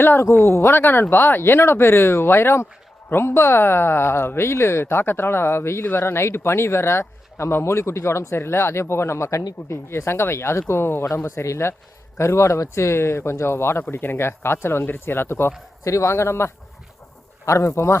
எல்லாருக்கும் வணக்கம் நண்பா. என்னோட பேர் வைரம். ரொம்ப வெயில் தாக்கத்தினால வெயில் வேற நைட்டு பனி வேற. நம்ம மூலிக்குட்டிக்கு உடம்பு சரியில்லை. அதே போக நம்ம கன்னிக்குட்டி சங்கவை அதுக்கும் உடம்பு சரியில்லை. கருவாடை வச்சு கொஞ்சம் வாடை பிடிக்கிறேங்க காய்ச்சல் வந்துருச்சு எல்லாத்துக்கும். சரி வாங்க நம்ம ஆரம்பிப்போமா?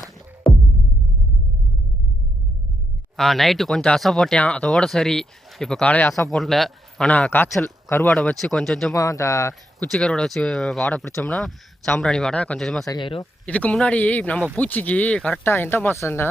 ஆ நைட்டு கொஞ்சம் அசை போட்டேன். அதோட சரி. இப்போ காலையில் அசை போடல. ஆனால் காய்ச்சல் கருவாடை வச்சு கொஞ்சம் கொஞ்சமாக அந்த குச்சி கருவாடை வச்சு வாடை பிடிச்சோம்னா சாம்பிராணி வாடை கொஞ்சம் கொஞ்சமாக சரியாயிடும் இதுக்கு முன்னாடி நம்ம பூச்சிக்கு கரெக்டாக எந்த மாதம்னா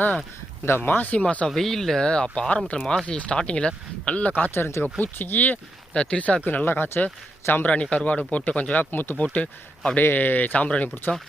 இந்த மாசி மாதம் வெயிலில் அப்போ ஆரம்பத்தில் மாசி ஸ்டார்டிங்கில் நல்லா காய்ச்சல் இருந்துச்சுங்க. பூச்சிக்கு இந்த திரிசாக்கு நல்ல காய்ச்சல். சாம்பிராணி கருவாடு போட்டு கொஞ்சம் வேப்ப முத்து போட்டு அப்படியே சாம்பிராணி பிடிச்சோம்.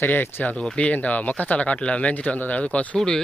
சரியாயிடுச்சு. அது அப்படியே இந்த மக்காச்சாலை காட்டில் மேய்ஞ்சிட்டு வந்தது அதுக்கு சூடு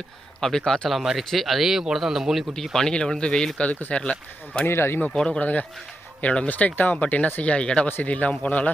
அப்படியே காய்ச்சலாக மாறிடுச்சு. அதே போல் தான் அந்த மூலிக்குட்டிக்கு பனியில் விழுந்து வெயிலுக்கு அதுக்கு சேரல. பனியில் அதிகமாக போடக்கூடாதுங்க. என்னோடய மிஸ்டேக் தான் பட் என்ன செய்ய இட வசதி இல்லாமல் போனதால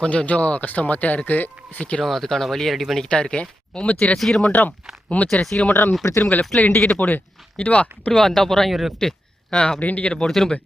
கொஞ்சம் கொஞ்சம் கஷ்டமாக தான் இருக்குது சீக்கிரம் அதுக்கான வழியை ரெடி பண்ணிக்கிட்டு தான் இருக்கேன். உம்மச்சி ரசிகர் மன்றம். உம்மச்சி ரசிகர் மன்றம். இப்படி திரும்ப லெஃப்ட்டில் இண்டிகேட்டர் போடு. இட்டு வா இப்படி வா இந்தா போகிறான் இவர் லெஃப்ட்டு ஆ அப்படி இண்டிகேட்டர் போடு திரும்ப.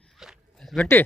வெட்டு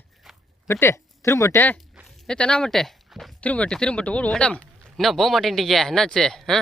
வெட்டு. திரும்ப வெட்டு. ஏ தென்னா வெட்டு திரும்ப வெட்டு திரும்ப வெட்டு. ஓடு மேடம் என்ன போக மாட்டேன்ட்டீங்க என்னாச்சு? ஆ?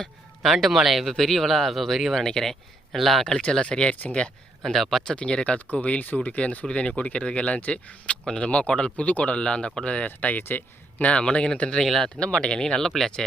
நாட்டு மாலை இப்போ பெரியவளா இப்போ பெரியவன் நினைக்கிறேன். எல்லாம் கழிச்செல்லாம் சரியாயிடுச்சுங்க அந்த பச்சை திங்கிறதுக்கு அதுக்கு வெயில் சூடுக்கு அந்த சுடு தண்ணி குடிக்கிறதுக்கு எல்லாம் இருந்துச்சு கொஞ்சம் கொஞ்சமாக குடல் புது குடலில் அந்த குடல் செட் ஆகிடுச்சு என்ன மண்ணுக்கு என்ன தின்னுறீங்களா தின்ன மாட்டேங்க நீ நல்ல பிள்ளையாச்சே.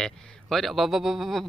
ஒரு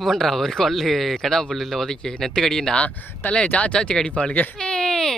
பண்ணுறா ஒரு கொல்லு கடா புல்லில் உதைக்கி நெத்து கடினா தலையை சா சாச்சி கடிப்பாளுங்க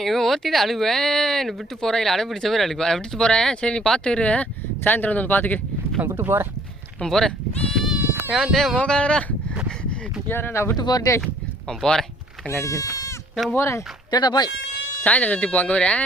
இவன் ஓத்தி தான் அழுவேன் விட்டு போகிறேன் இல்லை அடைப்பிடிச்ச மாதிரி அழுவேன் விட்டு போகிறேன் சரி நீ பார்த்து இரு. சாயந்தரம் வந்து பார்த்துக்கிறேன் நான் விட்டு போகிறேன் நான் போகிறேன் ஏன் டே போகாதடா யாரா நான் விட்டு போகிறேன் நான் போகிறேன் என்ன அடிக்குது நான் போகிறேன் டேட்டா பாய். சாயந்தரம் சத்தி அங்கே வரேன்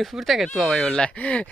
இப்படித்தான் கத்துவா வாய் உள்ள.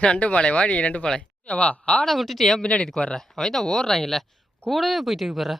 நண்டு பாலை வாடி நண்டு பாலை. வா. ஆடை விட்டுட்டு ஏன் பின்னாடி இதுக்கு வர்ற. அவன் தான் ஓடுறாங்கல்ல கூடவே போயிட்டு போடுற.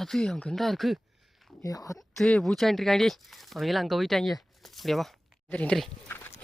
அது அவங்க என்ன இருக்கு. ஏ அத்து பூச்சாண்டிருக்காண்டி அவங்களாம் அங்கே போயிட்டாங்க. அப்படியே வா. எந்திரி எந்திரி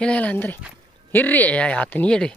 இல்லை இல்லை எந்திரி இரு அத்தனை அத்தை நீ எடு.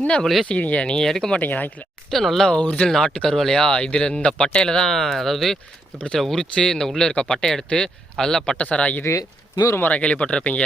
என்ன இவ்வளோ யோசிக்கிறீங்க? நீங்கள் எடுக்க மாட்டீங்க நாய்க்கில் இது நல்லா ஒரிஜினல் நாட்டு கருவலையா இதில் இந்த பட்டையில் தான் அதாவது இப்படி சில உரித்து இந்த உள்ளே இருக்க பட்டையை எடுத்து அதெல்லாம் பட்டை சராகிது இது நூறு மரம் கேள்விப்பட்டிருப்பீங்க.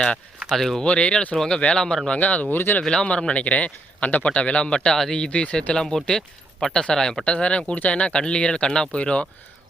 அது ஒவ்வொரு ஏரியாவில் சொல்லுவாங்க வேளாமரம்வாங்க அது ஒரிஜினல் விளாமரம்னு நினைக்கிறேன். அந்த பட்டை விளாம்பட்டை அது இது சேர்த்துலாம் போட்டு பட்டை சாராயம். பட்டை சாராயம் குடிச்சாங்கன்னா கண்ணில் ஈரல் கண்ணாக போயிடும்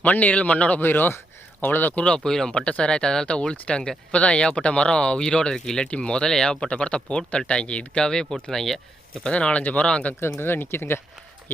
மண் ஈரல் மண்ணோட போயிடும் அவ்வளோதான் குருவாக போயிடும் பட்டை சாராயத்தை அதனால தான் ஒழிச்சிட்டாங்க. இப்போ தான் ஏகப்பட்ட மரம் உயிரோடு இருக்குது இல்லாட்டி முதல்ல ஏகப்பட்ட மரத்தை போட்டு தள்ளிட்டாங்க. இதுக்காகவே போட்டுனாங்க இப்போ தான் நாலஞ்சு மரம் அங்கங்கே அங்கங்கே நிற்கிதுங்க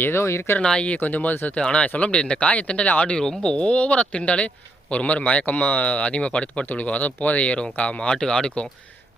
ஏதோ இருக்கிற நாய் கொஞ்சமாவது சத்து. ஆனால் சொல்ல முடியாது. இந்த காயை திண்டாலே ஆடு ரொம்ப ஓவராக திண்டாலே ஒரு மாதிரி மயக்கமாக அதிகமாக படுத்து படுத்து விழுக்கும் அதான் போதை ஏறும். கா ஆட்டு ஆடுக்கும்.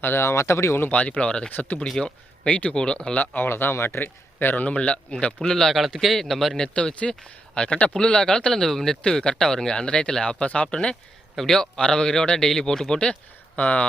அது மற்றபடி ஒன்றும் பாதிப்பில் வராது. சத்து பிடிக்கும். வெயிட்டு கூடும். நல்லா அவ்வளோதான் மேட்ரு வேறு ஒன்றும் இல்லை. இந்த புல் இல்லாத காலத்துக்கே இந்த மாதிரி நெத்தை வச்சு அது கரெக்டாக புல் இல்லாத காலத்தில் இந்த நெத்து கரெக்டாக வருங்க. அந்த டயத்தில். அப்போ சாப்பிட்டோன்னே எப்படியோ அறவகையோட டெய்லி போட்டு போட்டு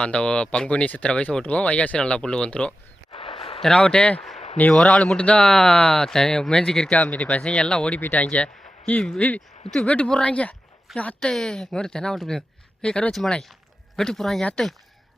அந்த பங்குனி சித்திரை வயசு ஓட்டுவோம். வைகாசி நல்லா புல் வந்துடும் தெராவட்டே நீ ஒரு ஆள் மட்டும்தான் த மேய்ச்சிக்கு இருக்கா. மீதி பசங்க எல்லாம் ஓடி போயிட்டாங்க. ஈ ஈ, இது போடுறாங்க. அத்தை இங்கே தெனாவட்டு ஏய் கருவச்சி மலை. வெட்டு போடுறாங்க அத்தை.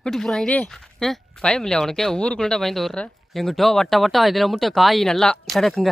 வெட்டு போகிறாங்க டே ஆ பயம் இல்லையா உனக்கு? ஊருக்குள்ளே பயந்து விட்ற எங்கிட்டோ வட்ட வட்டம் இதில் மட்டும் காய் நல்லா கிடக்குங்க.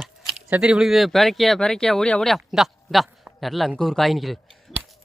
சத்திரி விழுகுது. பிறக்கிய பிறக்கிய ஓடியா ஓடியா. இந்தா இந்தா. நல்லா அங்கே ஒரு காய் நிற்குது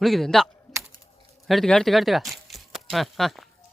விழுகுது. இந்தா. எடுத்துக்க எடுத்துக்க எடுத்துக்க. ஆ ஆ.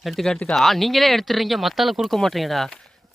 எடுத்துக்க எடுத்துக்க. ஆ நீங்களே எடுத்துடுறீங்க. மத்தால கொடுக்க மாட்டீங்கடா.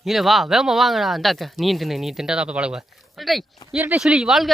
இல்லை வா வேமா வாங்கடா. இந்தாக்க. நீ தின்னு நீ தின்றதா அப்போ பழகுவ. இரட்டை இரட்டை சொல்லி வாழ்க.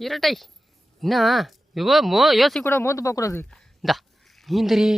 இரட்டை. என்ன? இவ்வளோ மோ யோசிக்க கூட மோந்து பார்க்கக்கூடாது இந்தா. நீந்தரி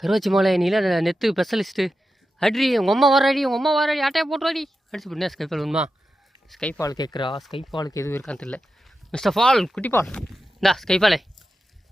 கருவாச்சி மாலை நீல நெத்து ஸ்பெஷலிஸ்ட்டு அடி உங்கள் அம்மா வராடி உங்கள் அம்மா வராடி ஆட்டையை போட்டுவாடி அடிச்சு பின்ன ஸ்கைஃபால் உண்மா ஸ்கைஃபால் கேட்குறா? ஸ்கைஃபாலுக்கு எதுவும் இருக்கான்னு தெரியல. மிஸ்டர் ஃபால் குட்டி ஃபால் இந்தா ஸ்கைஃபாலே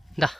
இந்தா.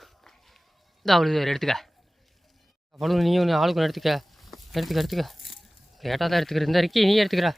இந்தா அவளுக்கு எடுத்துக்க. அவளும் நீ ஒன்று ஆளுக்கு ஒன்று எடுத்துக்க. எடுத்துக்க எடுத்துக்க. லேட்டாக தான் எடுத்துக்கிற. இந்த இருக்கி நீ எடுத்துக்கிறா.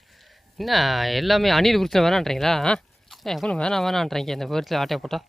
என்ன எல்லாமே அணில் குறிச்சு வேணான்றீங்களா? ஆ? எவனும் வேணாம் வேணான்றீங்க. இந்த பேரத்தில் ஆட்டையை போட்டால்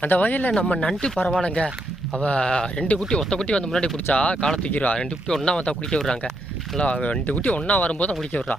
அந்த வகையில் நம்ம நண்டு பரவாயில்லைங்க. அவள் ரெண்டு குட்டி ஒத்த குட்டி வந்து முன்னாடி குடிச்சா காலை தூக்கிடுவா. ரெண்டு குட்டி ஒன்றா வந்தால் குடிக்க விட்றாங்க. நல்லா ரெண்டு குட்டி ஒன்றா வரும்போது தான் குடிக்க விட்றா.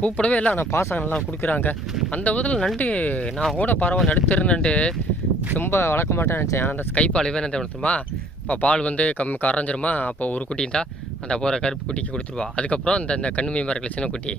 கூப்பிடவே இல்லை ஆனால் பாசம் நல்லா கொடுக்குறாங்க. அந்த விதத்தில் நண்டு நான் கூட பரவாயில்ல நடுத்தரு நண்டு ரொம்ப வளர்க்க மாட்டேன்னு நினச்சேன். ஆனால் அந்த ஸ்கைப்பால் வேணும் என்ன நடத்துமா இப்போ பால் வந்து கம் கரைஞ்சிருமா? அப்போ ஒரு குட்டி தான் அந்த போகிற கருப்பு குட்டிக்கு கொடுத்துருவா. அதுக்கப்புறம் அந்த இந்த கண்ணு மீன் மரக்கில் சின்ன குட்டி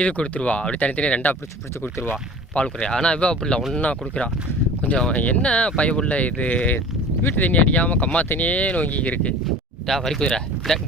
இது கொடுத்துருவா. அப்படி தனித்தனி ரெண்டாக பிடிச்சி பிடிச்சி கொடுத்துருவா பால் குறையா. ஆனால் இவ அப்படி இல்லை ஒன்றா கொடுக்குறா. கொஞ்சம் என்ன பயவுள்ள இது? வீட்டு தண்ணி அடிக்காமல் கம்மா தண்ணியே நோங்கி டா வரி குதிரை.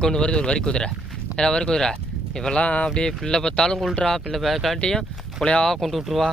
கொண்டு வருது ஒரு வரி குதிரை. ஏதா வரி குதிரை. இவெல்லாம் அப்படியே பிள்ளை பார்த்தாலும் கொள்றா பிள்ளை பார்க்காட்டியும் கொலையாக கொண்டு விட்ருவா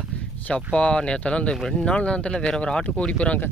சப்பா நேற்றெல்லாம் இந்த ரெண்டு நாள் நேரத்தில் வேறு ஒரு ஆட்டுக்கு ஓடி போகிறாங்க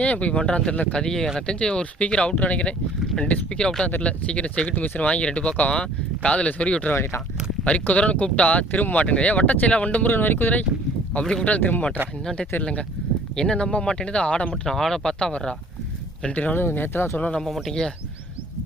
ஏன் இப்படி பண்ணுறான்னு தெரில கதையை எனக்கு தெரிஞ்சு ஒரு ஸ்பீக்கர் அவுட் நினைக்கிறேன். ரெண்டு ஸ்பீக்கர் அவுட்டான்னு தெரில சீக்கிரம் செகுட்டு மிஷின் வாங்கி ரெண்டு பக்கம் காதில் சொறி விட்டுற வேண்டியதான் வரி குதிரைன்னு கூப்பிட்டா திரும்ப மாட்டேங்குது. ஏ வட்டச்சையில் வண்டு முருகன் வரி குதிரை. அப்படி கூப்பிட்டாலும் திரும்ப மாட்டான் என்னன்ட்டே தெரிலங்க என்ன நம்ப மாட்டேங்குது? ஆடை மட்டும் ஆடை பார்த்தா வர்றா. ரெண்டு நாளும் நேற்று தான் சொன்னால் நம்ப மாட்டேங்க.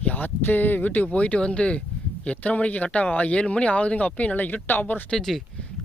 யாத்து வீட்டுக்கு போயிட்டு வந்து எத்தனை மணிக்கு கரெக்டாக ஏழு மணி ஆகுதுங்க அப்பயும் நல்லா இருட்டா போகிற ஸ்டேஜ்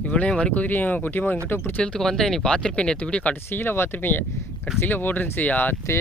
இவ்வளையும் வரி குதிரையும் குட்டியமாக எங்கிட்ட பிடிச்ச எழுத்துக்கு வந்தேன். நீ பார்த்துருப்பேன் நேற்று வீடியோ கடைசியில் பார்த்துருப்பீங்க. கடைசியில் போட்டுருந்துச்சு யாத்து.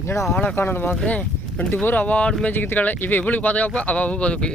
என்னடா ஆளை காணது பார்க்குறேன். ரெண்டு பேரும் அவார்டு மேய்ச்சிக்கிறதுக்கால இவன் இவளுக்கு பாதுகாப்பு? அவள் பாதுகாப்பு.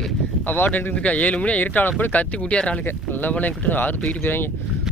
அவார்டு எடுத்துருக்கா ஏழு மணி இருட்டான போய் கத்தி குட்டியார் ஆளுங்க. நல்ல வேலை என்கிட்ட ஆறு தூக்கிட்டு போயிடுவாங்க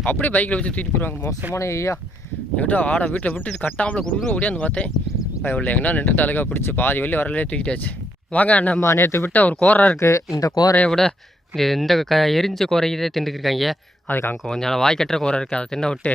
அப்படியே பைக்கில் வச்சு தூக்கிட்டு போயிடுவாங்க மோசமான ஏரியா. என்கிட்ட ஆடை வீட்டில் விட்டுட்டு கட்டாமல் கொடுக்கணும் ஓடியாந்து பார்த்தேன். பயவில் எங்கன்னா நின்று தலைக்கா பிடிச்சி பாதி வழி வரலே தூக்கிட்டாச்சு. வாங்க நம்ம நேற்று விட்ட ஒரு கோரை இருக்குது இந்த கோரையை விட இந்த இந்த க எரிஞ்ச கோரையதே திண்டுக்கிருக்காங்க அதுக்கு அங்கே கொஞ்சம் நாள் வாய் கட்டுற கோரை இருக்குது அதை தின்ன விட்டு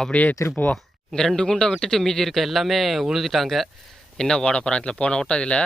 அப்படியே திருப்புவோம். இந்த ரெண்டு குண்டை விட்டுட்டு மீதி இருக்க எல்லாமே உழுதுட்டாங்க. என்ன போட போகிறாங்க இதில் போன வட்டம் இதில்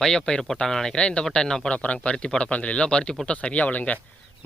வையப்பயிர் போட்டாங்கன்னு நினைக்கிறேன். இந்த வட்டம் என்ன போட போகிறாங்க பருத்தி போட போகிறாங்க எல்லாம் பருத்தி போட்டால் சரியாக வளருங்க.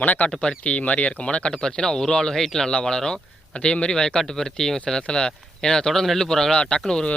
மணக்காட்டு பருத்தி மாதிரியே இருக்கும். மணக்காட்டு பருத்தினா ஒரு ஆள் ஹைட்டில் நல்லா வளரும். அதே மாதிரி வயக்காட்டு பருத்தியும் சில நேரத்தில் ஏன்னா தொடர்ந்து நெல் போடுறாங்களா டக்குன்னு ஒரு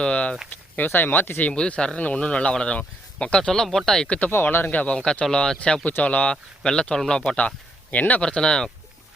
விவசாயம் மாற்றி செய்யும்போது சரன்னு ஒன்றும் நல்லா வளரும். மக்காச்சோளம் போட்டால் எக்குத்தப்பாக வளருங்க. இப்போ மக்காச்சோளம் சேப்பு சோளம் வெள்ளைச்சோளம்லாம் போட்டால் என்ன பிரச்சனை?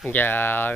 இங்கே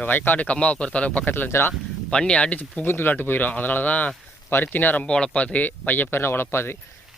வயக்காடு கம்மாவை பொறுத்தளவு பக்கத்தில் இருந்துச்சுன்னா பண்ணி அடித்து புகுந்து விளாட்டு போயிடும் அதனால தான் பருத்தினா ரொம்ப உழப்பாது பையப்பேர்னா உழப்பாது.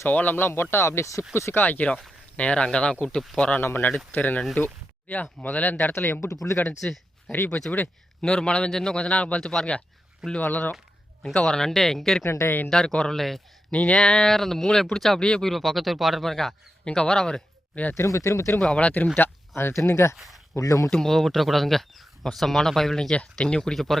சோளம்லாம் போட்டால் அப்படியே சுக்கு சுக்காக ஆக்கிரும். நேராக அங்கே தான் கூப்பிட்டு போகிறோம் நம்ம நடுத்தரு நண்டு. அப்படியா? முதல்ல இந்த இடத்துல எம்புட்டு புல் கிடந்துச்சு கறி போச்சு. விடு. இன்னொரு மழை பெஞ்சு இன்னும் கொஞ்ச நேரம் பழிச்சு பாருங்கள் புல் வளரும். எங்கே வர நண்டே? எங்கே இருக்கு நண்டே? இந்த இருக்கு வரல நீ நேரம் அந்த மூளை பிடிச்சா அப்படியே போயிடுவோம் பக்கத்து ஒரு பாடுற பாருங்க. எங்கே வர அவர்? அப்படியா திரும்ப திரும்ப திரும்ப அவளா திரும்பிட்டா. அதை தின்னுங்க. உள்ளே மட்டும் போக விட்டுறக்கூடாதுங்க. மோசமான பயவில்லைங்க தண்ணி குடிக்க போகிற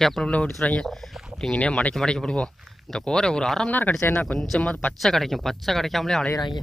கேப்பில் உள்ள ஓடிச்சுறாங்க இங்கனே மடக்கி மடக்கப்படுவோம் இந்த கோரை ஒரு அரை மணி நேரம் கிடைச்சா என்ன? கொஞ்சமாவது பச்சை கிடைக்கும். பச்சை கிடைக்காமலே அலையிறாங்க.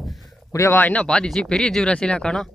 முடியவா என்ன பாதிச்சு? பெரிய ஜீவராசிலாம் காணோம்.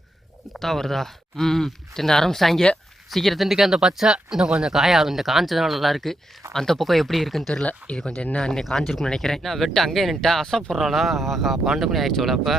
தான் வருதா? ம். தின்ன ஆரம்பிச்சாங்க சீக்கிரம் திண்டுக்க அந்த பச்சை. இன்னும் கொஞ்சம் காயாது இந்த காஞ்சதுனால நல்லா இருக்குது அந்த பக்கம் எப்படி இருக்குன்னு தெரில இது கொஞ்சம் என்ன இன்னும் காஞ்சிருக்குன்னு நினைக்கிறேன். நான் வெட்டு அங்கேயே நின்ட்டேன் அசை போடுறாளா? ஆஹா பன்னெண்டு மணி ஆயிடுச்சு அப்போ.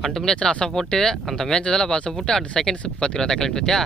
பன்னெண்டு மணி ஆச்சுன்னா அசை போட்டு அந்த மேஞ்சதெல்லாம் பசை போட்டு அடுத்த செகண்ட்ஸ் பார்த்துக்கலாம் தக்காளி பார்த்தியா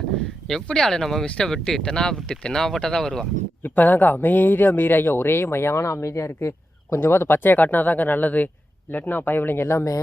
எப்படி ஆளு? நம்ம மிஸ்டர் விட்டு தென்னா விட்டு தென்னா போட்டால் தான் வருவா. இப்போதாங்க அமைதியாக மீறாங்க ஒரே மையான அமைதியாக இருக்குது கொஞ்சமாவது பச்சையை காட்டினா தாங்க நல்லது. இல்லாட்டினா பயவில்லைங்க எல்லாமே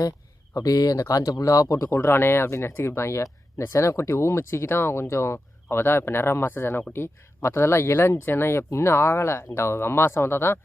அப்படியே அந்த காஞ்ச புல்லாக போட்டு கொள்றானே அப்படின்னு நினச்சிக்கிருப்பாங்க இந்த செனக்குட்டி ஊமிச்சிக்கு தான் கொஞ்சம் அவள் தான் இப்போ நிற மாத ஜனக்குட்டி. மற்றதெல்லாம் இளஞ்சனை இன்னும் ஆகலை. இந்த அம்மாசம் வந்தால் தான்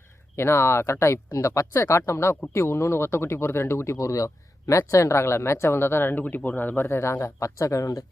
ஏன்னா கரெக்டாக இப் இந்த பச்சை காட்டினோம்னா குட்டி ஒன்று ஒன்று ஒத்த குட்டி போடுறது ரெண்டு குட்டி போடுது மேட்சன்றாங்களே மேட்சை வந்தால் தான் ரெண்டு குட்டி போடணும். அது மாதிரி தான் தாங்க பச்சை கண்டு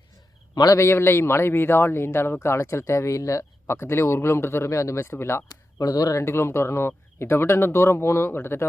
மழை பெய்யவில்லை மழை பெய்தால் இந்த அளவுக்கு அலைச்சல் தேவையில்லை. பக்கத்துலேயே ஒரு கிலோமீட்டர் தூரமே வந்து மேய்ச்சிட்டு போயிடலாம். இவ்வளோ தூரம் ரெண்டு கிலோமீட்டர் வரணும். இதை விட இன்னும் தூரம் போகணும். கிட்டத்தட்ட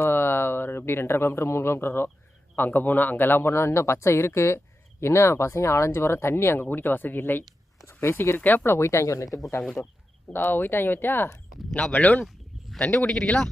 ஒரு எப்படி ரெண்டரை கிலோமீட்டர் மூணு கிலோமீட்டர் வரும். அங்கே போனால் அங்கெல்லாம் போனால் இன்னும் பச்சை இருக்குது என்ன பசங்க அலைஞ்சு வர தண்ணி அங்கே குடிக்க வசதி இல்லை. பேசிக்கிற கேப்பில் போயிட்டாங்க ஒரு நெத்து போட்டாங்க அங்கிட்டும். இந்த போயிட்டாங்க பார்த்தியா நான் பலூன். தண்ணி குடிக்கிறீங்களா?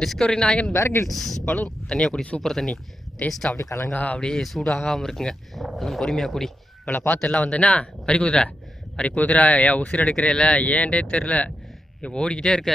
டிஸ்கவரி நாயகன் பேர்கில்ஸ் பலூன். தண்ணியாக குடி சூப்பர் தண்ணி. டேஸ்ட்டாக அப்படியே கலங்கா அப்படியே சூடாகாமல் இருக்குங்க. அதுவும் பொறுமையாக குடி. இவளை பார்த்து எல்லாம் வந்தேன்னா வரி குதிரை. வரி குதிரை ஏன் உசிர் எடுக்கிறேல்ல ஏன்டே தெரில ஓடிக்கிட்டே இருக்க.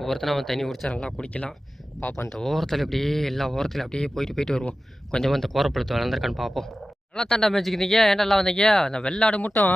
ஒவ்வொருத்தனா அவன் தண்ணி குடிச்சா நல்லா குடிக்கலாம். பார்ப்போம் அந்த ஓரத்தில் அப்படியே எல்லா ஓரத்தில் அப்படியே போயிட்டு போயிட்டு வருவோம். கொஞ்சமாக அந்த கோரப்பழத்து வளர்ந்துருக்கான்னு பார்ப்போம் நல்லா தாண்டா மேய்ச்சிக்கிறீங்க ஏன்டா வந்தீங்க? அந்த வெள்ளாடு மட்டும்.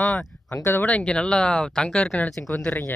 அங்கே விட இங்கே நல்லா தங்க இருக்குன்னு நினச்சி இங்கே வந்துடுறீங்க.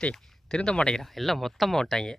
தே திருந்த மாட்டேங்கிறா. எல்லாம் மொத்தமாக விட்டாங்க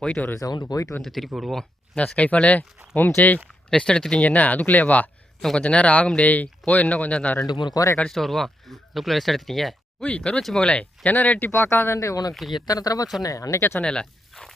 போயிட்டு ஒரு சவுண்டு போயிட்டு வந்து திருப்பி விடுவோம். என்ன ஸ்கைஃபாலு? ஓம் ஜெய். ரெஸ்ட் எடுத்துட்டீங்க என்ன? அதுக்குள்ளேயே வா. இன்னும் கொஞ்சம் நேரம் ஆகும் டேய். போய் இன்னும் கொஞ்சம் நான் ரெண்டு மூணு கோரையை கடிச்சிட்டு வருவோம். அதுக்குள்ளே ரெஸ்ட் எடுத்துட்டீங்க. உய் கருவச்சி மகளே. கிணறு எட்டி பார்க்காதண்டு உனக்கு எத்தனை தடவை சொன்னேன்? அன்னைக்கே சொன்னேன்ல.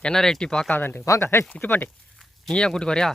கிணறு எட்டி பார்க்காதண்டு வாங்க ஏய் இட்டு பாண்டி. நீ ஏன் கூட்டிட்டு வரியா?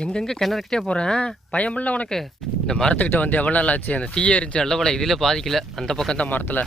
எங்கெங்கே கிணறுக்கிட்டே போகிறேன் பயமில்ல உனக்கு. இந்த மரத்துக்கிட்ட வந்து எவ்வளோ நாள் ஆச்சு? அந்த தீயே இருந்துச்சு நல்ல இதில் பாதிக்கல. அந்த பக்கம் தான் மரத்தில்.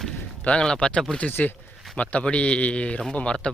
தேங்கலாம் பச்சை பிடிச்சிச்சு. மற்றபடி ரொம்ப மரத்தை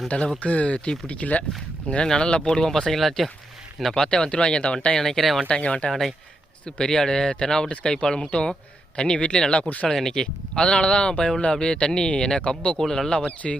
அந்த அளவுக்கு தீ பிடிக்கல. கொஞ்சம் நிழலில் போடுவோம் பசங்க எல்லாத்தையும். என்னை பார்த்தே வந்துடுவாங்க இந்த வந்துட்டாங்க நினைக்கிறேன். வந்துட்டாங்க வந்துட்டாங்க வந்துட்டாங்க. பெரிய ஆடு தெனாவட்டு ஸ்கைப்பால் மட்டும் தண்ணி வீட்டிலே நல்லா குடிச்சாலும் இன்றைக்கி அதனால தான் பயவுள்ள அப்படியே தண்ணி என்ன கப்பை கோல் நல்லா வச்சு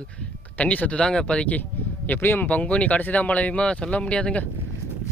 தண்ணி சத்து தாங்க இப்போதைக்கு. எப்படியும் பங்குனி கடைசி தான் மழையுமா சொல்ல முடியாதுங்க.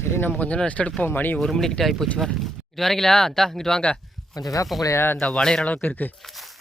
சரி நம்ம கொஞ்ச நேரம் ரெஸ்ட் எடுப்போம். மணி ஒரு மணிக்கிட்ட ஆகி போச்சு வர இங்கிட்டு வரீங்களா? அந்தா இங்கிட்டு வாங்க. கொஞ்சம் வேப்பங்குலையா இந்த வளையிற அளவுக்கு இருக்குது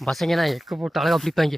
பசங்கன்னா எக்கு போட்டு அழகாக பிடிப்பாங்க.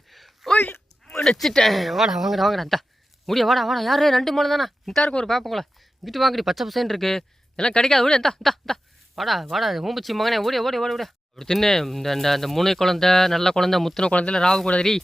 ஓய் முடிச்சிட்டேன் வாடா வாங்கடா வாங்கடா அந்தா முடிய வாடா வாடா. யார்? ரெண்டு மலை தானே. இந்த இருக்கும் ஒரு வேப்பங்குலை இங்கிட்டு வாங்கடி பச்சை பசேன்னு இருக்குது இதெல்லாம் கிடைக்காது. விட அந்தா இந்தா இந்தா. வாடா வாடா. மூம்பிச்சி மகனே ஓடி ஓடி ஓடி ஓடி. அப்படி தின்னு இந்த இந்த இந்த மூணு குழந்த நல்ல குழந்த முத்தின குழந்தையில ராவு குழந்தை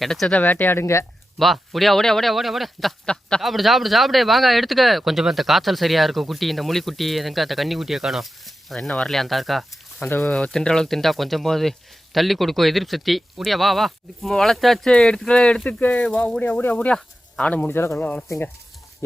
கிடைச்சத வேட்டையாடுங்க. வா ஒடியா ஒடியா ஒடியா ஒடியா ஒடியா தா தா தா சாப்பிடு சாப்பிடு சாப்பிடு. வாங்க எடுத்துக்க. கொஞ்சம் இந்த காய்ச்சல் சரியாக இருக்கும் குட்டி இந்த முளி குட்டி எதுங்க அந்த கன்னி குட்டியை காணும். அது என்ன வரலையா அந்த இருக்கா அந்த தின்ற அளவுக்கு திண்டா கொஞ்சம் போது. தள்ளி கொடுக்கும் எதிர்ப்பு சக்தி. ஒடியா வா வா. இதுக்கு வளர்த்தாச்சு. எடுத்துக்க எடுத்துக்க. வா ஓடியா ஓடியா ஓடியா. நானும் முடிஞ்சளவுக்கு நல்லா வளர்த்துங்க.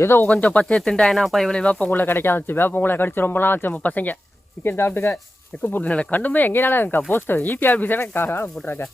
ஏதோ கொஞ்சம் பச்சை திண்டா என்னப்பா இவ்வளோ வேப்பங்குள்ள கிடைக்காதுச்சு வேப்பங்குள்ள கடிச்சு ரொம்ப நாள் நம்ம பசங்க. சிக்கன் சாப்பிட்டுக்க. எக்கு போட்டு நல்ல கண்டுமே எங்கேனாலும் போஸ்ட்டு இபி ஆஃபீஸ் காலம் போட்டுறாங்க.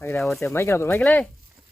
அங்கே ஒருத்தர் மைக்கில் மைக்கிலே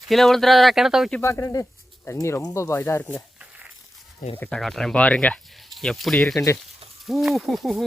கீழே விழுந்துடாதா கிணத்த வச்சு பார்க்குறேன்டு தண்ணி ரொம்ப இதாக இருக்குங்க. என்கிட்ட காட்டுறேன் பாருங்க. எப்படி இருக்குண்டு ஊஹுஹுஹு.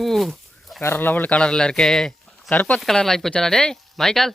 வேற லெவல் கலரில் இருக்கே. சர்பத் கலரில் ஆகிப்போச்சாடா டே மைக்கால்.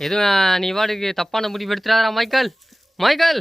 எதுவும் நீ வாடுக்கு தப்பான முடிவு எடுத்துடாதா மைக்கால். மைக்கால்.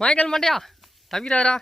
மைக்கால் மாட்டியா தவிராதரா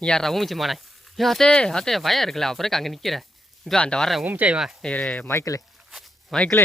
யாரா ஊமிச்சு மானே ஏ அத்தே அத்தே பயம் இருக்குல்ல அப்புறம் அங்கே நிற்கிறேன் இதோ அந்த வரேன் ஊமிச்சே வா மைக்கிளே மைக்கிளே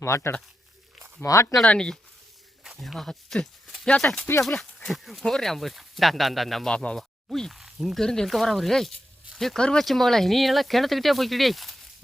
மாட்டினடா. மாட்டினடா இன்னைக்கு. யா அத்து. யா புரியா புரியா பிரியா. ஓடுறேன் ஐம்பது இந்தா இந்தா இந்தா இந்தா வா வா உய் இங்கேருந்து எங்கே வர ஒரு ஏய் ஏ கருவாச்சி மகளே நீ நல்லா கிணத்துக்கிட்டே போய்க்கிட்டே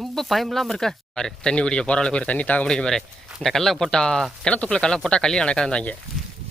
ரொம்ப பயம் இல்லாமல் இருக்க. பாரு தண்ணி குடிக்க போகிற அளவுக்கு ஒரு தண்ணி தாங்க முடியும் பாரு. இந்த கல்லை போட்டால் கிணத்துக்குள்ளே கல்லை போட்டால் கல்யாணம் நடக்காதாங்க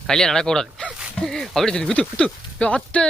கல்யாணம் நடக்கக்கூடாது. அப்படி சொல்லி வித்து வித்து ஏ, அத்து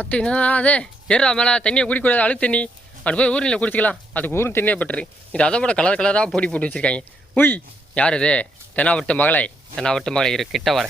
அத்து என்ன அதே? ஏறா மேலே தண்ணியை குடிக்கூடாது அழு தண்ணி. அது போய் ஊரில் குடிச்சிக்கலாம். அதுக்கு ஊரும் தண்ணியே பட்டுரு. இது அதை விட கலர் கலராக பொடி போட்டு வச்சுருக்காங்க. உய் யார் இது? தென்னாவட்டு மகளை. தென்னாவட்டு மகளை இரு கிட்ட வர.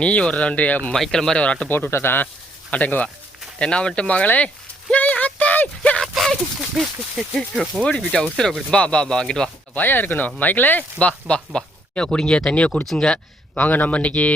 நீ ஒரு ரெண்டு மைக்கேல் மாதிரி ஒரு அட்டை போட்டு விட்டா தான் அடங்குவா. மகளே? அத்தை, ஏய், அத்தை. ஓடி போயிட்டா உசுரை கொடுத்து வா வா வா அங்கிட்டு வா. பயம் இருக்கணும். மைக்கேலே வா வா வா. தண்ணியை குடிங்க தண்ணியை குடிச்சுங்க. வாங்க நம்ம இன்னைக்கு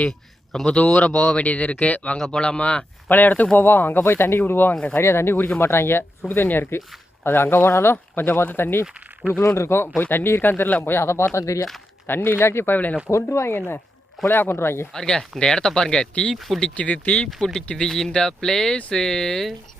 ரொம்ப தூரம் போக வேண்டியது இருக்குது வாங்க போகலாமா பழைய இடத்துக்கு போவோம். அங்கே போய் தண்ணி விடுவோம் அங்கே சரியாக தண்ணி குடிக்க மாட்றாங்க. சுடு தண்ணியாக இருக்குது அது அங்கே போனாலும் கொஞ்சம் பார்த்து தண்ணி குளு குளுன்னு இருக்கும். போய் தண்ணி இருக்கான்னு தெரியல. போய் அதை பார்த்தா தெரியும். தண்ணி இல்லாட்டி பயவில்லை என்ன கொண்டுருவாங்க என்ன? கொலையாக கொண்டுருவாங்க. பாருங்க இந்த இடத்த பாருங்க. தீ பிடிக்குது தீ பிடிக்குது இந்த பிளேஸு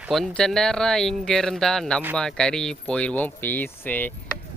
கொஞ்ச நேரம் இங்கே இருந்தால் நம்ம கறி போயிடுவோம் பீஸு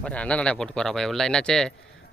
ஒரு அண்ணன் நடை போட்டு போகிறா எவ்வளோ என்னாச்சு?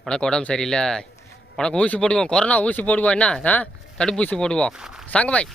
உனக்கு உடம்பு சரியில்லை. உனக்கு ஊசி போடுவோம். கொரோனா ஊசி போடுவோம் என்ன? ஆ? தடுப்பூசி போடுவோம். சாங்கவாய்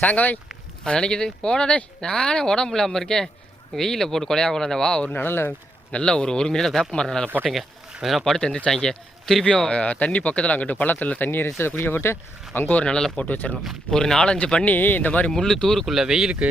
சாங்கவாய் அது நினைக்கிது. போடடே நானே உடம்பு இல்லாமல் இருக்கேன். வெயிலில் போட்டு கொலையாக கூடாது வா ஒரு நல்ல நல்ல ஒரு ஒரு மணி நேரம் வேப்ப மரம் நல்லா போட்டேங்க. அதனால் படுத்து எந்திரிச்சாங்க. திருப்பியும் தண்ணி பக்கத்தில் அங்கிட்டு பள்ளத்தில் தண்ணி இருந்துச்சு அதை குடிக்க போட்டு அங்கே ஒரு நிழலை போட்டு வச்சிடணும். ஒரு நாலஞ்சு பண்ணி இந்த மாதிரி முள் தூருக்குள்ளே வெயிலுக்கு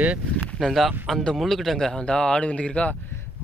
இந்த அந்த முள்ளுக்கிட்டங்க அந்த ஆடு வந்துக்கிருக்கா?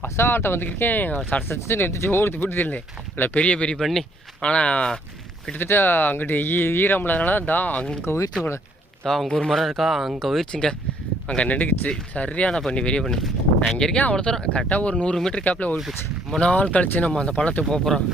அசால்ட்டை வந்துக்கிருக்கேன். சட சச்சுன்னு எந்திரிச்சு ஓடுது இல்லை இல்லை பெரிய பெரிய பண்ணி. ஆனால் கிட்டத்தட்ட அங்கிட்டு ஈ ஈரம் தான் அங்கே உயிர்த்து கூட தான் அங்கே ஒரு மரம் இருக்கா? அங்கே உயிர்ச்சிங்க. அங்கே நெடுக்குச்சு சரியான பண்ணி பெரிய பண்ணி. நான் இங்கே இருக்கேன் அவ்வளோ தூரம். கரெக்டாக ஒரு நூறு மீட்டர் கேப்பில் ஓடி போச்சு. ரொம்ப நாள் கழிச்சு நம்ம அந்த பழத்துக்கு போக போகிறோம்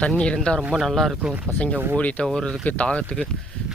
தண்ணி இருந்தால் ரொம்ப நல்லா இருக்கும். பசங்க ஓடி தவறதுக்கு தாகத்துக்கு.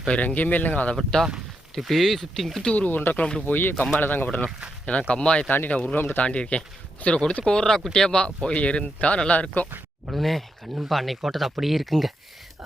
வேறு எங்கேயுமே இல்லைங்க. அதை விட்டால் திருப்பியே சுற்றி இங்கிட்டு ஒரு ஒன்றரை கிலோமீட்டர் போய் கம்மாயில் தாங்க படணும் ஏன்னா கம்மாயை தாண்டி நான் ஒரு கிலோமீட்டர் தாண்டி இருக்கேன். சரி கொடுத்து கோர்றா குட்டியாப்பா. போய் இருந்தால் நல்லாயிருக்கும் உடனே கண்ணுப்பா அன்னைக்கு போட்டது அப்படியே இருக்குங்க.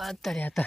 அத்தாடி அத்தா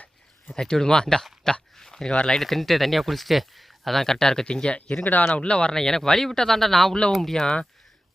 தட்டி விடுமா? இந்தா இந்தா. எனக்கு வர லைட்டை தின்ட்டு தண்ணியாக குடிச்சிட்டு அதான் கரெக்டாக இருக்குது திங்க. இருங்கடா நான் உள்ளே வரேன். எனக்கு வழி விட்டால் தாண்டா நான் உள்ளே போக முடியும்.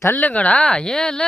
தள்ளுங்கடா. ஏல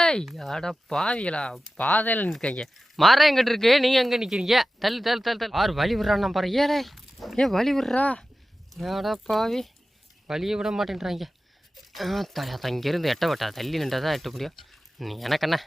அட பாவிகளா. பாதையில் நிற்கங்க மரம் எங்கிட்ட இருக்கு? நீங்கள் எங்கே நிற்கிறீங்க தள்ளு தள்ளு தள்ளு தள்ளு. ஆறு வழி விடுறான் பாரு. ஏலே ஏன் வழி விடுறா. ஏடா பாவி. வழியை விட மாட்டேன்றாங்க. தயா தங்கிருந்து எட்ட வட்டா. தள்ளி நின்றா தான் எட்ட முடியும். நீ எனக்கண்ணே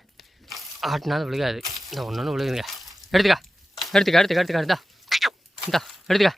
ஆட்டினாலும் விழுகாது. இந்த ஒன்று ஒன்று விழுகுதுங்க. எடுத்துக்கா. எடுத்துக்க எடுத்துக்க எடுத்துக்கா. இந்தா. இந்தா எடுத்துக்கா.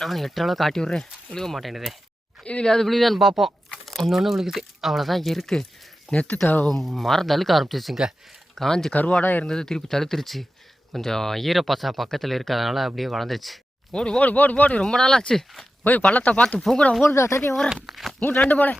நான் எட்டு அளவுக்கு காட்டி விட்றேன். விழுக மாட்டேன்னுதே இதில் அது விழுகுதான்னு பார்ப்போம். ஒன்று ஒன்று விழுகுது. அவ்வளோதான் இருக்குது நெத்து த மரம் தழுக்க ஆரம்பிச்சிச்சுங்க காஞ்சி கருவாடாக இருந்தது திருப்பி தழுத்துருச்சு. கொஞ்சம் ஈரப்பசா பக்கத்தில் இருக்கு அதனால் அப்படியே வளர்ந்துருச்சு. ஓடு ஓடு ஓடு ஓடு. ரொம்ப நாளாச்சு. போய் பள்ளத்தை பார்த்து பூங்குடா ஓடுதா தண்ணி வர. மூணு ரெண்டு போல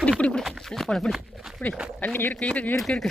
பிடி பிடி பிடி. ரெண்டு போல பிடி பிடி. தண்ணி இருக்கு இருக்கு இருக்கு இருக்கு.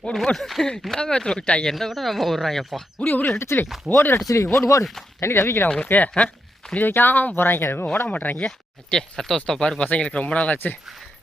ஓடு ஓடு. என்ன வேத்துல விட்டாங்க என்ன கூட நம்ம ஓடுறாங்கப்பா. ஓடி ஓடி ரெட்டச்சிலே. ஓடு ரெட்டச்சிலே. ஓடு ஓடு. தண்ணி தவிக்கிறா உங்களுக்கு? ஆ? இப்படி வைக்காமல் போகிறாங்க ஓட மாட்றாங்க ஓகே சத்தோஷத்தை பாரு பசங்களுக்கு ரொம்ப நாள் ஆச்சு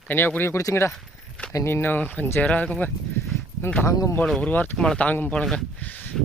தனியாக குடிக்க குடிச்சுங்கடா. தண்ணி இன்னும் கொஞ்சம் நேரம் இருக்குங்க இன்னும் தாங்கும் போல ஒரு வாரத்துக்கு மேலே தாங்கும் போலங்க.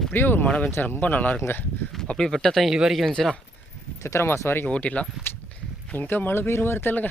அப்படியே ஒரு மழை பெஞ்சா ரொம்ப நல்லா இருக்குங்க அப்படியே வெட்ட தண்ணி இது வரைக்கும் வந்துச்சுன்னா சித்திரை மாதம் வரைக்கும் ஓட்டிடலாம். எங்கே மழை பெய்யுற மாதிரி தெரியலங்க.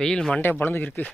வெயில் மண்டையை பிளந்துக்கு இருக்குது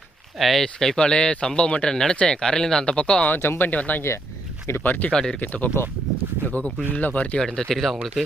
ஏய் ஸ்கைஃபாலே சம்பவம் மட்டும் நினச்சேன். கரையிலேருந்து அந்த பக்கம் ஜம்ப் பண்ணி வந்தாங்க. இங்கிட்டு பருத்தி காடு இருக்குது இந்த பக்கம். இந்த பக்கம் ஃபுல்லாக பருத்தி காடு இந்த தெரியுதா உங்களுக்கு?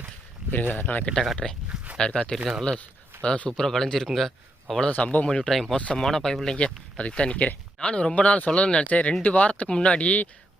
இருங்க நான் கிட்ட காட்டுறேன். யாருக்கா தெரியுதா? நல்லா இப்போதான் சூப்பராக விளைஞ்சிருக்குங்க. அவ்வளோதான் சம்பவம் பண்ணி விட்றாங்க மோசமான பயப்பில்லைங்க அதுக்கு தான் நிற்கிறேன் நானும் ரொம்ப நாள் சொல்லணும்னு நினச்சேன். ரெண்டு வாரத்துக்கு முன்னாடி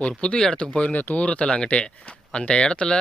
ஒரு புது இடத்துக்கு போயிருந்தேன் தூரத்தில் அங்கிட்டு. அந்த இடத்துல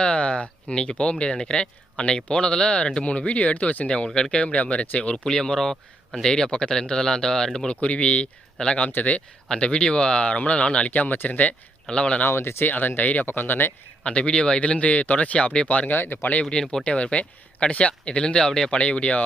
இன்றைக்கி போக முடியாது நினைக்கிறேன். அன்றைக்கி போனதில் ரெண்டு மூணு வீடியோ எடுத்து வச்சுருந்தேன். உங்களுக்கு எடுக்கவே முடியாமல் இருந்துச்சு. ஒரு புளிய மரம் அந்த ஏரியா பக்கத்தில் இருந்ததெல்லாம் அந்த ரெண்டு மூணு குருவி அதெல்லாம் காமிச்சது. அந்த வீடியோவை ரொம்ப நாள் நான் அழிக்காமல் வச்சுருந்தேன். நல்ல வேலை நான் வந்துச்சு அதை இந்த ஏரியா பக்கம் தானே அந்த வீடியோவை இதுலேருந்து தொடர்ச்சியாக அப்படியே பாருங்கள் இந்த பழைய வீடியோன்னு போட்டே வருவேன். கடைசியாக இதுலேருந்து அப்படியே பழைய வீடியோ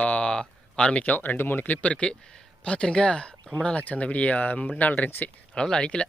ஆரம்பிக்கும். ரெண்டு மூணு கிளிப் இருக்குது பார்த்துருங்க. ரொம்ப நாள் ஆச்சு அந்த வீடியோ முன்னாள் இருந்துச்சு. அளவில் அழிக்கல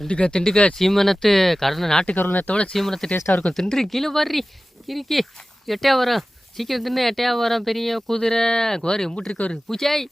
திண்டுக்க திண்டுக்க சீமனத்து கருணை நாட்டு கருணத்தோட சீமனத்து டேஸ்ட்டாக இருக்கும். தின்று கீழே பாரு கிரிக்கி எட்டையா வரும். சீக்கிரம் தின்னு எட்டையா வரும். பெரிய குதிரை கோரி எம்பிட்டு ஒரு பூஜாய்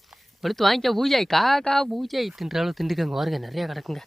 எடுத்து வாங்கிக்க பூஜாய். கா கா பூஜாய். தின்ற அளவு திண்டுக்கங்க வருங்க நிறையா கிடக்குங்க.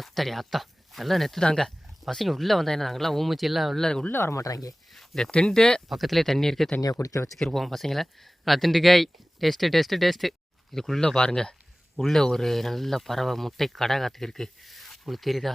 அத்தடி அத்தா. நல்லா நெத்து தாங்க. பசங்க உள்ளே வந்தாங்க நாங்களாம் ஊமிச்சு எல்லாம் உள்ளே உள்ளே வர மாட்டாங்க இந்த திண்டு பக்கத்துலேயே தண்ணி இருக்குது தண்ணியாக குடிக்க வச்சுக்கிருப்போம் பசங்களை. நான் திண்டுக்காய் டேஸ்ட்டு டேஸ்ட்டு டேஸ்ட்டு இதுக்குள்ளே பாருங்கள் உள்ளே ஒரு நல்ல பறவை முட்டை கடை இருக்குது உங்களுக்கு தெரியுதா?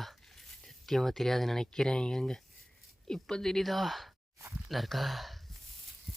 சத்தியமாக தெரியாதுன்னு நினைக்கிறேன் எங்க இப்போ தெரியுதா? இல்லை இருக்கா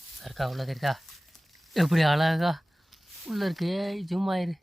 நல்லா இருக்கா உள்ளது தெரியுதா? எப்படி அழகா உள்ளே இருக்கு. ஏய் ஜூம் ஆயிரு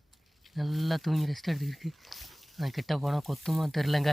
நல்லா தூங்கி ரெஸ்ட் எடுத்துக்கிருக்கு நான் கிட்ட போனால் கொத்துமா தெரிலங்க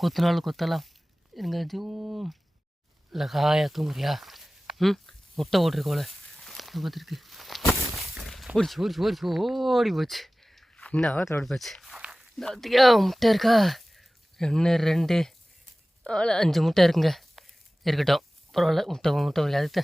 கொத்துனாலும் கொத்தலாம். இருங்க ஜூம். இல்லை காயா தூங்குறியா? ம் முட்டை ஓட்டிருக்கோல பார்த்துருக்கு. ஓடிச்சு ஓடிச்சு ஓடிச்சு ஓடி போச்சு. என்ன ஆகத்தில் ஓடி போச்சு? இந்த அதுக்கா முட்டை இருக்கா? ஒன்று ரெண்டு நாலு அஞ்சு முட்டை இருக்குங்க. இருக்கட்டும். பரவாயில்ல முட்டை முட்டை விளையாடுத்த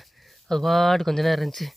அது பாடு கொஞ்ச நேரம் இருந்துச்சு.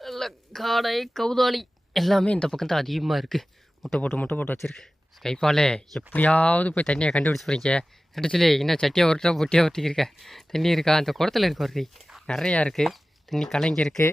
நல்லா காடை கௌதாளி எல்லாமே இந்த பக்கம் தான் அதிகமாக இருக்குது முட்டை போட்டு முட்டை போட்டு வச்சுருக்கு. ஸ்கைப்பாலே எப்படியாவது போய் தண்ணியை கண்டுபிடிச்சி போகிறீங்க கண்டுச்சுலே என்ன சட்டியாக ஒருட்டா பொட்டியாக ஒட்டிக்கிருக்க தண்ணி இருக்கா? அந்த குடத்தில் இருக்க ஒரு நிறையா இருக்குது தண்ணி கலங்கியிருக்கு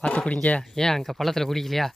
பார்த்து குடிங்க. ஏன் அங்கே பள்ளத்தில் குடிக்கலையா?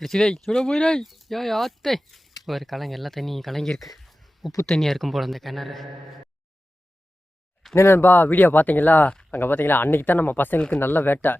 அடிச்சுடே சுட போயிடாய் ஏன் ஆத்தே. ஒரு கலங்க எல்லாம் தண்ணியும் கலங்கியிருக்கு உப்பு தண்ணியாக இருக்கும் போல் அந்த கிணறு. என்னென்னப்பா வீடியோ பார்த்தீங்களா? அங்கே பார்த்தீங்களா? அன்றைக்கி தான் நம்ம பசங்களுக்கு நல்ல வேட்டை.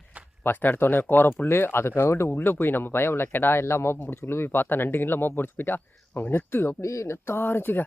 ஃபஸ்ட் எடுத்தோடனே கோர புல் அதுக்காகட்டு உள்ளே போய் நம்ம பையன் உள்ள கெடா எல்லாம் மோப்பம் பிடிச்சி உள்ளே போய் பார்த்தா நண்டுங்கெல்லாம் மோப்பம் பிடிச்சி போயிட்டா அவங்க நெத்து அப்படியே நெத்த ஆரம்பிச்சுக்க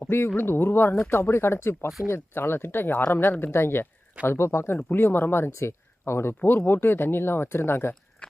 அப்படியே விழுந்து ஒரு வாரம் நெத்து அப்படியே கிடச்சி பசங்க நல்லா திட்டாங்க. அரை மணி நேரம் திட்டாங்க. அது போய் பார்க்க அந்த புளிய மரமாக இருந்துச்சு. அவங்களுக்கு போர் போட்டு தண்ணியெல்லாம் வச்சுருந்தாங்க.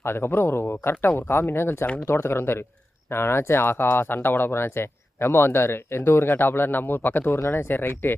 அதுக்கப்புறம் ஒரு கரெக்டாக ஒரு காமி நேரம் கழிச்சு அங்கே தோட்டத்துக்கு இருந்தார் நான் நினச்சேன் ஆஹா சண்டை விட போகிறேன் நினச்சேன். வேமா வந்தார்? எந்த ஊருங்க டாப்பில் நம்ம ஊர் பக்கத்து ஊர்னாலே சரி ரைட்டு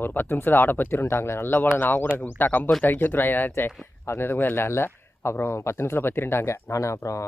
ஒரு பத்து நிமிஷத்தில் ஆட பத்திருந்தாங்களே நல்ல போல நான் கூட விட்டா கம்பர் தடிக்க வச்சுருவாங்க அந்த இதுவும் இல்லை இல்லை. அப்புறம் பத்து நிமிஷத்தில் பத்திருந்தாங்க நான் அப்புறம்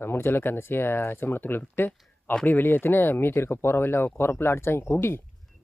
முடிஞ்ச அளவுக்கு அந்த சீ சிம்மனத்துக்குள்ளே விட்டு அப்படியே வெளியேற்றினே மீதி இருக்க போகிற வழியில் கோரப்பில் அடித்தாங்க கொடி.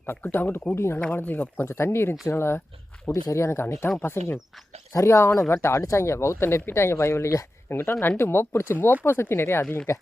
டக்குட்டு அங்கிட்டு கொடி நல்லா வளர்ந்துங்க கொஞ்சம் தண்ணி இருந்துச்சுனால கொடி சரியான எனக்கு அன்னைக்கு தாங்க பசங்க சரியான வேட்டை அடித்தாங்க பௌத்த நெப்பிட்டாங்க பய வழியே. எங்கிட்ட நண்டு மோப் பிடிச்சி மோப்ப சக்தி நிறையா அதிகங்க.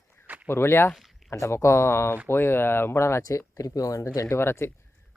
ஒரு வழியாக அந்த பக்கம் போய் ரொம்ப நாள் ஆச்சு. திருப்பி வந்து ரெண்டு வாரம் ஆச்சு.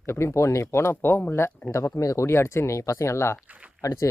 எப்படியும் போ இன்றைக்கி போனால் போக முடில இந்த பக்கமே இந்த கொடி அடிச்சு இன்றைக்கி பசங்க நல்லா அடித்து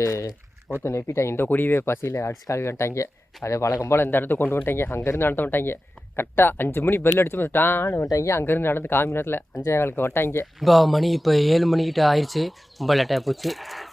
ஒருத்தர் நெப்பிட்டாங்க இந்த கொடியவே பசியில் அடிச்சு காலி வந்துட்டாங்க அதே வழக்கம் போல் இந்த இடத்துக்கு கொண்டு வந்துட்டாங்க. அங்கேருந்து நடந்து வந்துட்டாங்க. கரெக்டாக அஞ்சு மணி பெல் அடிச்சு டான்னு வந்துட்டாங்க. அங்கேருந்து நடந்து காமி நேரத்தில் அஞ்சே காலுக்கு வட்டாங்க இப்போ மணி இப்போ ஏழு மணிக்கிட்ட ஆயிடுச்சு ரொம்ப லேட்டாக போச்சு.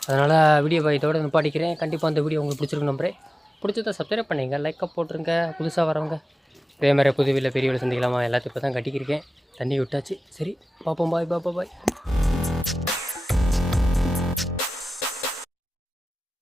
அதனால் வீடியோ இதோட நிப்பாட்டிக்கிறேன். கண்டிப்பாக அந்த வீடியோ உங்களுக்கு பிடிச்சிருக்கு நம்புறேன். பிடிச்சதை சப்ஸ்கிரைப் பண்ணிங்க லைக்காக போட்டுருங்க. புதுசாக வரவங்க. இதே மாதிரி புது வீட்டில் பெரிய வீடு சந்திக்கலாமா? எல்லாத்தையும் இப்போ தான் கட்டிக்கிருக்கேன். தண்ணி விட்டாச்சு. சரி பார்ப்போம். பாய் பாப்பா பாய்